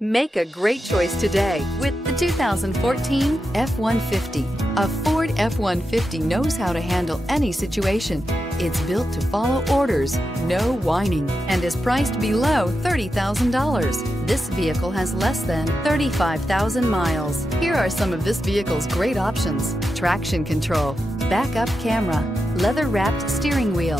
Make a great choice today with the 2014 F-150. A Ford F-150 knows how to handle any situation. It's built to follow orders, no whining, and is priced below $30,000. This vehicle has less than 35,000 miles. Here are some of this vehicle's great options. Traction control, backup camera, leather-wrapped steering wheel,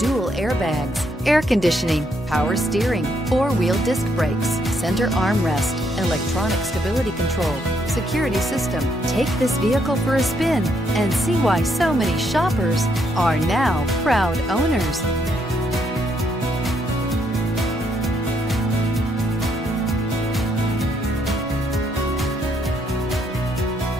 dual airbags, air conditioning, power steering, four-wheel disc brakes, center armrest, electronic stability control, security system. Take this vehicle for a spin and see why so many shoppers are now proud owners.